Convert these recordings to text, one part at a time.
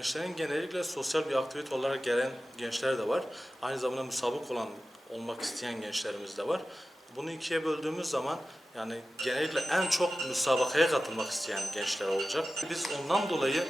gençlerin genellikle sosyal bir aktivite olarak gelen gençler de var. Aynı zamanda müsabık olan olmak isteyen gençlerimiz de var. Bunu ikiye böldüğümüz zaman yani genellikle en çok müsabakaya katılmak isteyen gençler olacak. Biz ondan dolayı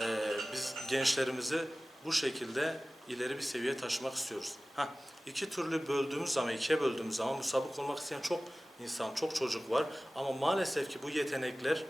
e, biz gençlerimizi bu şekilde ileri bir seviyeye taşımak istiyoruz. Heh, iki türlü böldüğümüz zaman, ikiye böldüğümüz zaman müsabık olmak isteyen çok insan, çok çocuk var. Ama maalesef ki bu yetenekler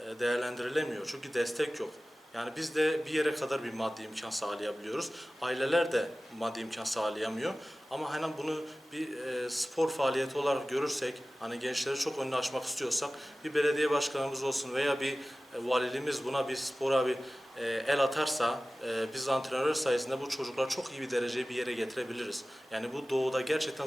e, değerlendirilemiyor. Çünkü destek yok. Yani biz de bir yere kadar bir maddi imkan sağlayabiliyoruz. Aileler de maddi imkan sağlayamıyor. Ama hani bunu bir e, spor faaliyeti olarak görürsek, hani gençleri çok önüne açmak istiyorsak, bir belediye başkanımız olsun veya bir e, valiliğimiz buna bir spora bir e, el atarsa, e, biz antrenör sayesinde bu çocuklar çok iyi bir dereceye bir yere getirebiliriz. Yani bu doğuda gerçekten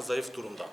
zayıf durumda.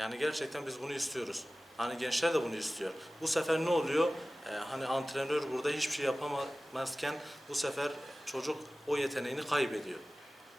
Yani gerçekten biz bunu istiyoruz. Hani gençler de bunu istiyor. Bu sefer ne oluyor? Ee, hani antrenör burada hiçbir şey yapamazken bu sefer çocuk o yeteneğini kaybediyor.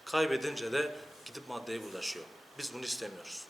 Kaybedince de gidip maddeye bulaşıyor. Biz bunu istemiyoruz.